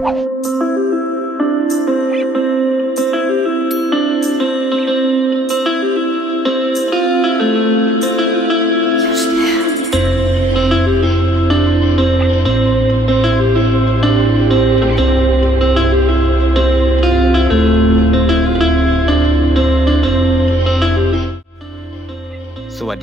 สวัส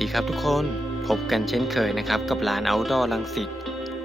ดีครับทุกคน พบกันเช่นเคยนะครับ กับร้าน Outdoor ลังสิต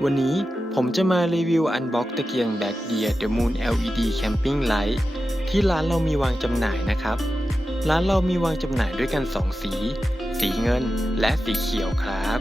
วันนี้ผมจะมารีวิวอันบ็อกตะเกียงแบ็กเดีย The Moon LED Camping Light ที่ร้านเรามีวางจำหน่ายนะครับ ร้านเรามีวางจำหน่ายด้วยกัน 2 สี สีเงินและสีเขียวครับ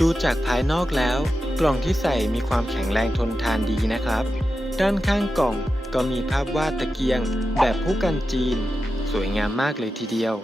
ดูจากภายนอกแล้ว กล่องที่ใส่มีความแข็งแรงทนทานดีนะครับ ด้านข้างกล่องก็มีภาพวาดตะเกียงแบบผู้กันจีน สวยงามมากเลยทีเดียว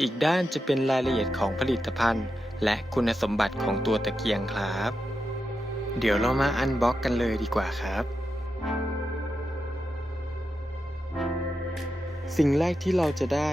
อีกด้านจะเป็นรายละเอียดของผลิตภัณฑ์ และคุณสมบัติของตัวตะเกียงครับ เดี๋ยวเรามาอันบ็อกกันเลยดีกว่าครับ สิ่งแรกที่เราจะได้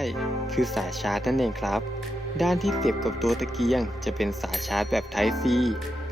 คือสายชาร์จนั่นเองครับ ด้านที่เสียบกับตัวตะเกียง จะเป็นสายชาร์จแบบ Type C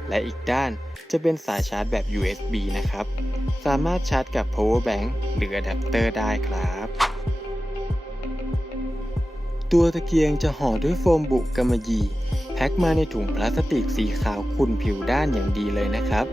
และอีกด้านจะเป็นสายชาร์จแบบ USB นะครับ สามารถชาร์จกับ power bank หรืออะแดปเตอร์ได้ครับ ตัวตะเกียงจะห่อด้วยโฟมบุกำมะหยี่ พ็คมาในถุงพลาสติกสีขาวคุนผิวด้านอย่างดีเลยนะครับ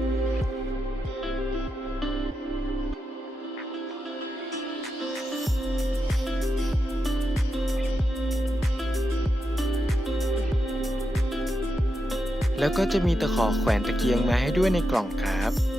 แล้วก็จะมีตะขอแขวนตะเกียงมาให้ด้วยในกล่องครับ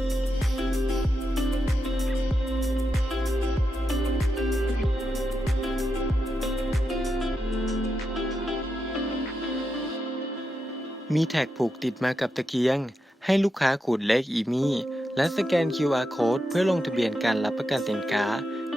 มีแท็กผูกติดมากับตะเกียง ให้ลูกค้าขูดเลขอีมี่ และสแกน QR code เพื่อลงทะเบียนการรับประกันสินค้า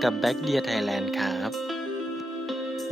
กับแบ็กเดียไทยแลนด์ครับ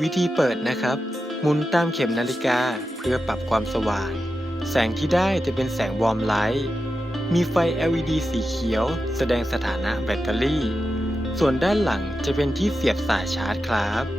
วิธีเปิดนะครับ หมุนตามเข็มนาฬิกาเพื่อปรับความสว่าง แสงที่ได้จะเป็นแสงวอร์มไลท์มีไฟ LED สีเขียว แสดงสถานะแบตเตอรี่ ส่วนด้านหลังจะเป็นที่เสียบสายชาร์จครับ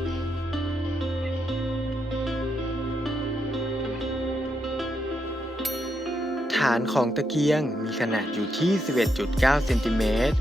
ฐานของตะเกียงมีขนาดอยู่ที่ 11.9 เซนติเมตร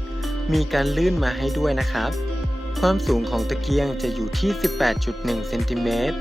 มีการลื่นมาให้ด้วยนะครับ ความสูงของตะเกียงจะอยู่ที่ 18.1 เซนติเมตร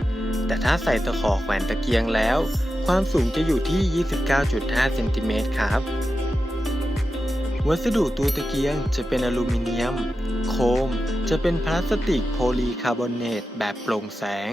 แต่ถ้าใส่ตะขอแขวนตะเกียงแล้ว ความสูงจะอยู่ที่ 29.5 เซนติเมตรครับ วัสดุตัวตะเกียงจะเป็นอลูมิเนียม โคม จะเป็นพลาสติกโพลีคาร์บอเนตแบบโปร่งแสง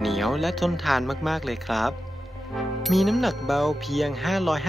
เหนียวและทนทานมากๆเลยครับ มีน้ำหนักเบาเพียง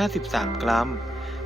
553 กรัม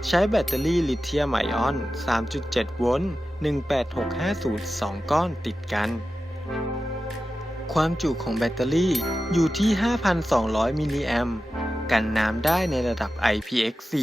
ใช้แบตเตอรี่ลิเธียมไอออน 3.7 โวลต์ 18650 2 ก้อนติดกัน ความจุของแบตเตอรี่อยู่ที่ 5,200 มิลลิแอมป์กันน้ำได้ในระดับ IPX4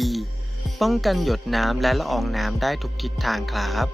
ป้องกันหยดน้ำและละอองน้ำได้ทุกทิศทางครับ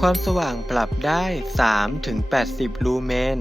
ความสว่างปรับได้ 3-80 ลูเมน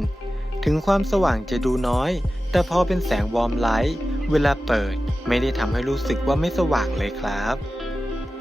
ถึงความสว่างจะดูน้อย แต่พอเป็นแสงวอร์มไลท์ เวลาเปิดไม่ได้ทำให้รู้สึกว่าไม่สว่างเลยครับ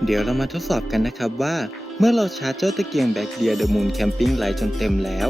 เดี๋ยวเรามาทดสอบกันนะครับว่า เมื่อเราชาร์จเจ้าตะเกียงแบ็คเดียเดอะมูนแคมปิ้งไลท์จนเต็มแล้ว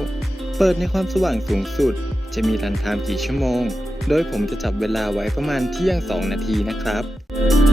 เปิดในความสว่างสูงสุด จะมีรันไทม์กี่ชั่วโมง โดยผมจะจับเวลาไว้ประมาณเที่ยง 2 นาทีนะครับ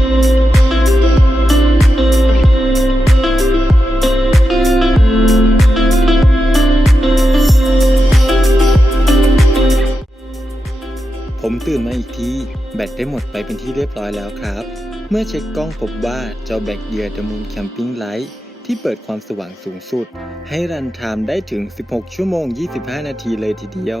ผมตื่นมาอีกที แบตได้หมดไปเป็นที่เรียบร้อยแล้วครับ เมื่อเช็คกล้องพบว่าจ้าแบกเดีย The Moon Camping Light ที่เปิดความสว่างสูงสุด ให้รันไทม์ได้ถึง 16 ชั่วโมง 25 นาทีเลยทีเดียว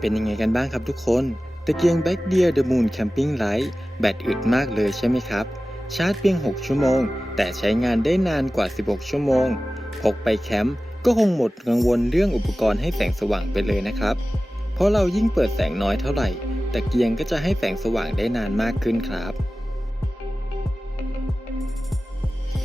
เป็นยังไงกันบ้างครับทุกคนตะเกียงแบ็กเดียเดอะมูนแคมปิ้งไลท์แบตอึดมากเลยใช่ไหมครับ ชาร์จเพียง 6 ชั่วโมง แต่ใช้งานได้นานกว่า 16 ชั่วโมงพกไปแคมป์ ก็คงหมดกังวลเรื่องอุปกรณ์ให้แสงสว่างไปเลยนะครับ เพราะเรายิ่งเปิดแสงน้อยเท่าไหร่ ตะเกียงก็จะให้แสงสว่างได้นานมากขึ้นครับ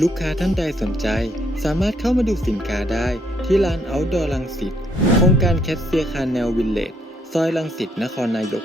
ลูกค้าท่านใดสนใจ สามารถเข้ามาดูสินค้าได้ที่ร้าน Outdoor ลังสิตโครงการแคสเซียคาแนลวิลเลจซอยลังสิตนครนายก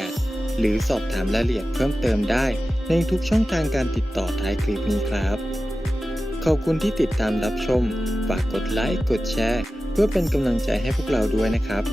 68 หรือสอบถามรายละเอียดเพิ่มเติมได้ในทุกช่องทางการติดต่อท้ายคลิปนี้ครับ ขอบคุณที่ติดตามรับชม ฝากกดไลค์ กดแชร์ เพื่อเป็นกำลังใจให้พวกเราด้วยนะครับ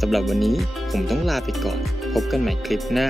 สำหรับวันนี้ผมต้องลาไปก่อน พบกันใหม่คลิปหน้า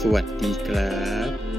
สวัสดีครับ